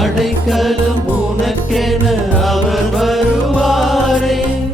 அடைக்கலம் உனக்கென அவர் வருவாரே.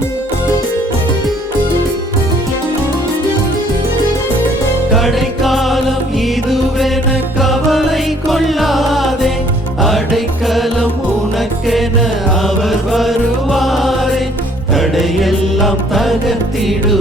கடைக்காலம் இதுவென கவலை கொள்ளாதே. அடைக்கலம் உனக்கென அவர் வருவாரே. தடையெல்லாம் தகர்த்திடுவார்.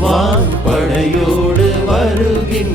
வான் படையோடு வருகின்றார்.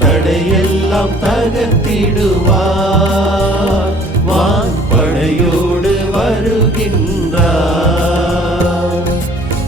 தடையெல்லாம் எல்லாம் தகர்த்திடுவார். வான்படையோடு வருகின்றார்.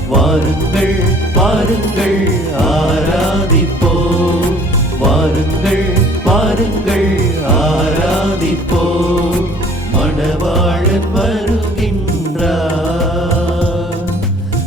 வாருங்கள் பாருங்கள் ஆராதிப்போம். வாருங்கள் பாருங்கள் ஆராதிப்போம். மணவாளன் வருகின்றார்.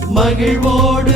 மகிழ்வோடு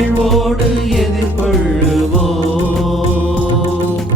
மகிழ்வோடு எதிர்கொள்ளுவோம்.